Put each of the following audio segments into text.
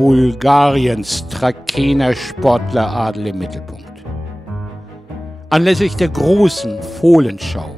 Bulgariens Trakener Sportleradel im Mittelpunkt. Anlässlich der großen Fohlenschau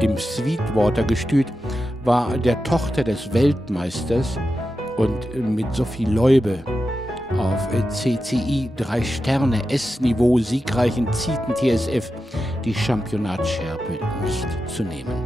im Sweetwater-Gestüt war der Tochter des Weltmeisters und mit Sophie Leube auf CCI 3 Sterne S-Niveau siegreichen Zieten TSF die Championatsschärpe nicht zu nehmen.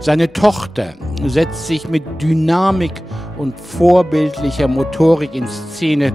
Seine Tochter setzt sich mit Dynamik und vorbildlicher Motorik in Szene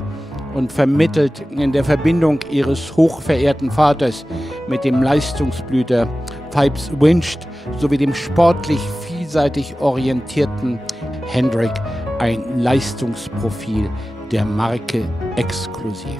und vermittelt in der Verbindung ihres hochverehrten Vaters mit dem Leistungsblüter Pipes Winscht sowie dem sportlich vielseitig orientierten Hendrik ein Leistungsprofil der Marke exklusiv.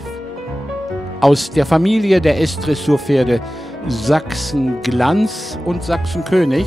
Aus der Familie der S-Dressurpferde Sachsen Glanz und Sachsen König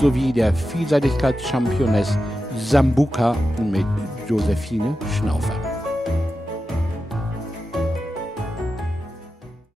sowie der Vielseitigkeitschampioness Sambuka mit Josephine Schnaufer.